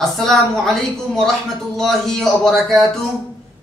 আসসালামু আলাইকুম ওরহমতুল্লাহি ওবরাকাতু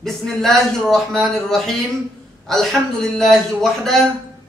বিসমিল্লাহির রহমানির রহিম। আলহামদুলিল্লাহি ওয়াহদা,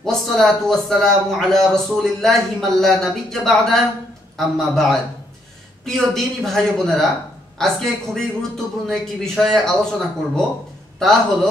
ওয়াসসালাতু ওয়াসসালামু আলা রাসূলিল্লাহি মাল্লা নাবিয়্যা বা'দা। আম্মা বা'দ। প্রিয় দিনী ভাই বোনেরা, আজকে খুবই গুরুত্বপূর্ণ একটি বিষয়ে আলোচনা করব। তা হলো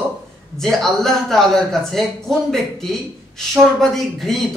যে আল্লাহ তাআলার কাছে কোন ব্যক্তি সর্বাধিক ঘৃণিত?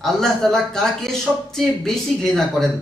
আল্লাহ তাআলা কাকে সবচেয়ে বেশি ঘৃণা করেন?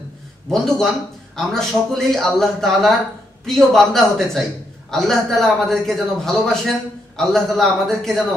বন্ধুগণ আমরা সকলেই আল্লাহ তালার প্রিয় বান্দা হতে চাই। আল্লাহ তালা আমাদেরকে যেন ভালোবাসেন, আল্লাহ তালা আমাদেরকে যেন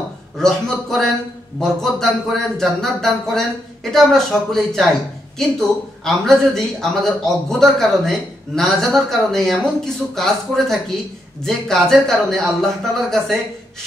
রহমত করেন, বরকত দান করেন, জান্নাত দান করেন, এটা আমরা সকলেই চাই। কিন্তু আমরা যদি আমাদের অজ্ঞতার কারণে, না জানার কারণে এমন কিছু কাজ করে থাকি, যে কাজের কারণে আল্লাহ তালার কাছে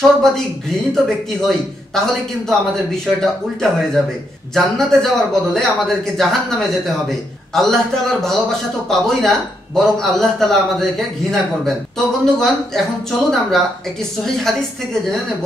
সর্বাধিক ঘৃণিত ব্যক্তি হই, তাহলে কিন্তু আমাদের বিষয়টা উল্টা হয়ে যাবে। জান্নাতে যাওয়ার বদলে আমাদেরকে জাহান নামে যেতে হবে। আল্লাহ তালার ভালোবাসা তো পাবোই না, বরং আল্লাহ তালা আমাদেরকে ঘৃণা করবেন। তো বন্ধুগণ, এখন চলুন আমরা একটি সহি হাদিস থেকে জেনে নেব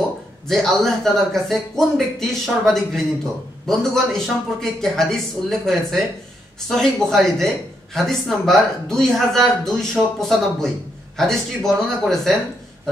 যে আল্লাহ তালার কাছে কোন ব্যক্তি সর্বাধিক ঘৃণিত। বন্ধুগণ এই সম্পর্কে একটি হাদিস উল্লেখ হয়েছে সহি বুখারিতে, হাদিস নাম্বার দুই হাজার দুইশো পঁচানব্বই। হাদিসটি বর্ণনা করেছেন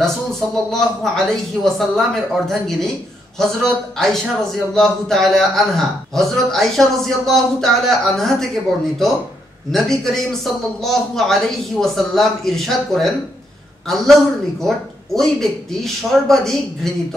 রাসুল সাল্লাহ আলাইহি ওয়াসাল্লামের অর্ধাঙ্গিনী হজরত আইসা রাজিয়াল্লাহু তাআলা আনহা হজরত আইসা রাজিয়াল্লাহু তাআলা আনহা থেকে বর্ণিত নবী করিম সাল্লাল্লাহু আলাইহি ওয়াসাল্লাম ইরশাদ করেন, আল্লাহর নিকট ওই ব্যক্তি সর্বাধিক ঘৃণিত,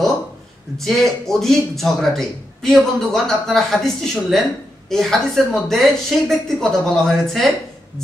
যে অধিক ঝগড়াটে। প্রিয় বন্ধুগণ, আপনারা হাদিসটি শুনলেন, এই হাদিসের মধ্যে সেই ব্যক্তির কথা বলা হয়েছে,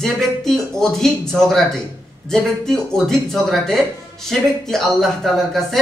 যে ব্যক্তি অধিক ঝগড়াটে, যে ব্যক্তি অধিক ঝগড়াটে, সে ব্যক্তি আল্লাহ তালার কাছে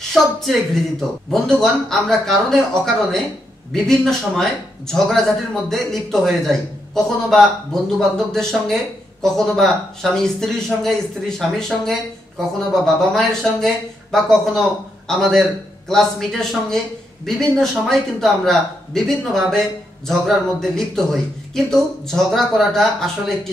সবচেয়ে ঘৃণিত। বন্ধুগণ, আমরা কারণে অকারণে বিভিন্ন সময় ঝগড়াঝাটির মধ্যে লিপ্ত হয়ে যাই। কখনো বা বন্ধু বান্ধবদের সঙ্গে, কখনো বা স্বামী স্ত্রীর সঙ্গে, স্ত্রী স্বামীর সঙ্গে, কখনো বা বাবা মায়ের সঙ্গে, বা কখনো আমাদের ক্লাসমেটের সঙ্গে, বিভিন্ন সময় কিন্তু আমরা বিভিন্নভাবে ঝগড়ার মধ্যে লিপ্ত হই। কিন্তু ঝগড়া করাটা আসলে একটি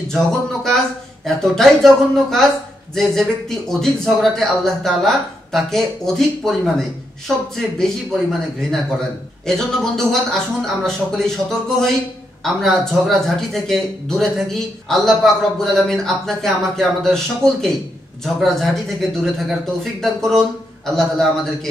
জঘন্য কাজ, এতটাই জঘন্য কাজ যে যে ব্যক্তি অধিক ঝগড়াতে আল্লাহ তাআলা তাকে অধিক পরিমাণে, সবচেয়ে বেশি পরিমাণে ঘৃণা করেন। এজন্য বন্ধুগণ আসুন আমরা সকলেই সতর্ক হই, আমরা ঝগড়া ঝাঁটি থেকে দূরে থাকি। আল্লাহ পাক রব্বুল আলামিন আপনাকে, আমাকে, আমাদের সকলকেই ঝগড়া ঝাঁটি থেকে দূরে থাকার তৌফিক দান করুন। আল্লাহ তালা আমাদেরকে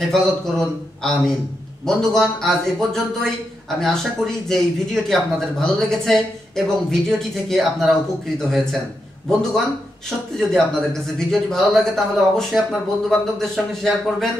হেফাজত করুন। আমিন। বন্ধুগণ আজ এ পর্যন্তই। আমি আশা করি যে এই ভিডিওটি আপনাদের ভালো লেগেছে এবং ভিডিওটি থেকে আপনারা উপকৃত হয়েছেন। বন্ধুগণ, সত্যি যদি আপনাদের কাছে ভিডিওটি ভালো লাগে, তাহলে অবশ্যই আপনার বন্ধু বান্ধবদের সঙ্গে শেয়ার করবেন,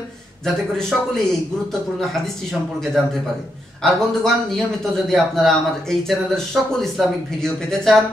যাতে করে সকলেই এই গুরুত্বপূর্ণ হাদিসটি সম্পর্কে জানতে পারে। আর বন্ধুগণ, নিয়মিত যদি আপনারা আমার এই চ্যানেলের সকল ইসলামিক ভিডিও পেতে চান,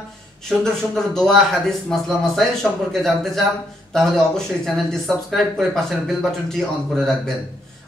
সুন্দর সুন্দর দোয়া, হাদিস, মাসলা, মাসাইল সম্পর্কে জানতে চান, তাহলে অবশ্যই চ্যানেলটি সাবস্ক্রাইব করে পাশের বেল বাটনটি অন করে রাখবেন।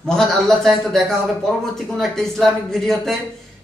মহান আল্লাহ চাই তো দেখা হবে পরবর্তী কোন একটা ইসলামিক ভিডিওতে।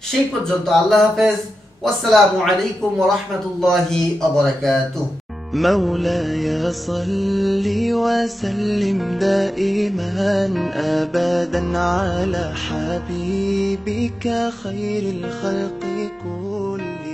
সেই পর্যন্ত আল্লাহ হাফেজ। والسلام عليكم ورحمة الله وبركاته. مولاي صل وسلم دائما أبدا على حبيبك خير الخلق كلهم.